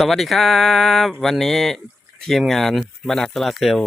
สวัสดีครับ วันนี้ทีมงานบรรณาโซลาเซล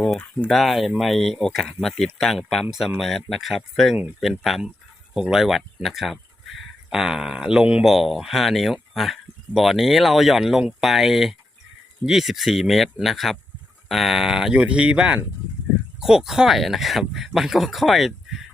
ได้ไมีโอกาสมาติดตั้งปั๊มสมาร์ทนะครับ ซึ่งเป็นปั๊ม 600 วัตต์นะครับ อ่า ลงบ่อ 5 นิ้วอะบ่อนี้เราหย่อนลงไป 24 เมตรนะครับ อ่า อยู่ที่บ้านโคกค่อยนะครับบ้านโคกค่อย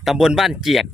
ตำบลบ้านเจียก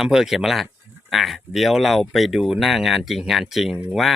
อำเภอเขมราชอะเดี๋ยวเราไปดูหน้างานจริงงานจริงว่า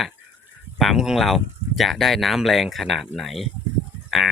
ปั๊มของเรา จะได้น้ำแรงขนาดไหน อ่า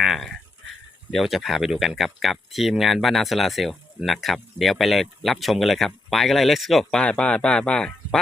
เดี๋ยวจะพาไปดูกันกับกับทีมงานบ้านนาโซลาร์เซลล์นะครับ เดี๋ยวไปเลยรับชมกันเลยครับ ไปกันเลย let's go ไปไปไปไปไป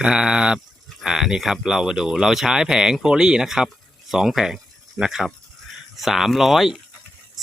ครับ อ่า นี่ครับเรามาดู เราใช้แผงโพลีนะครับสองแผงนะครับสามร้อย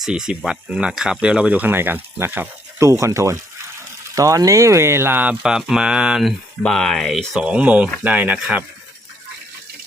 สี่สิบวัตต์นะครับ เดี๋ยวเราไปดูข้างในกันนะครับ ตู้คอนโทรล ตอนนี้เวลาประมาณบ่ายสองโมงได้นะครับ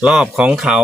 รอบของเขา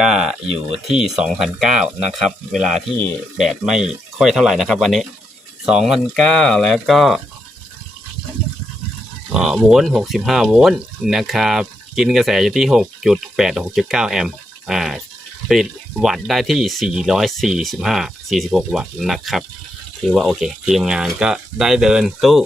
ก็อยู่ที่สองพันเก้านะครับ เวลาที่แดดไม่ค่อยเท่าไหร่นะครับ วันนี้สองพันเก้าแล้วก็โวลต์หกสิบห้าโวลต์นะครับ กินกระแสอยู่ที่หกจุดแปดหกจุดเก้าแอมป์อ่าผลิตวัตต์ได้ที่สี่ร้อยสี่สิบห้าสี่สิบหกวัตต์นะครับถือว่าโอเค ทีมงานก็ได้เดินตู้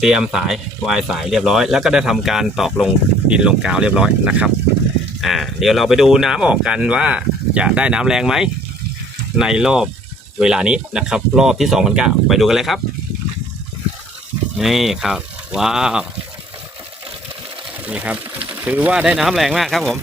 เตรียมสายวายสายเรียบร้อย แล้วก็ได้ทำการตอกลงดินลงกาวเรียบร้อยนะครับ อ่า เดี๋ยวเราไปดูน้ำออกกันว่าจะได้น้ำแรงไหม ในรอบเวลานี้นะครับ รอบที่2 0 0ไปดูกันเลยครับ นี่ครับ ว้าว นี่ครับ ถือว่าได้น้ำแรงมากครับผม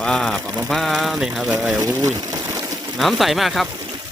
ว้าปั๊มป้านี่ครับเลยอุ้ยน้ำใสมากครับ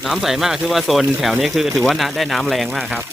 น้ำใสมากคือว่าโซนแถวนี้คือถือว่าน้ำได้น้ำแรงมากครับ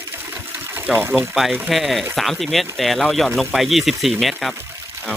เจาะลงไปแค่สามสิบเมตร แต่เราหย่อนลงไปยี่สิบสี่เมตรครับ เอา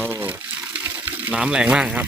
น้ำแรงมากครับ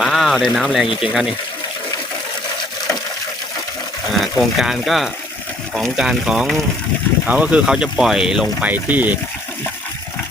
ว้าว ได้น้ำแรงจริงๆครับนี่โครงการก็ของการของเขาก็คือเขาจะปล่อยลงไปที่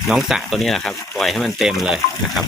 น้องสระตัวนี้แหละครับ ปล่อยให้มันเต็มเลยนะครับ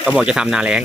เขาบอกจะทำนาแรง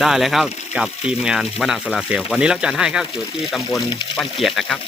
ได้เลยครับ กับทีมงานบ้านนาโซลาเซลล์วันนี้เราจัดให้ครับอยู่ที่ตำบลบ้านเกียรตินะครับ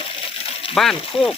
บ้านโคก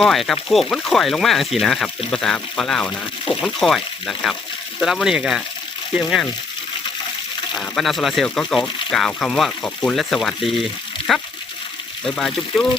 ค่อยครับโคกมันค่อยลงมาสินะครับ เป็นภาษาปลาวนะโคกมันค่อยนะครับสำหรับวันนี้ก็ทีมงานอ่าบรรดาโซลาร์เซลล์ก็กล่าวคำว่าขอบคุณและสวัสดีครับบ๊ายบายจุ๊บ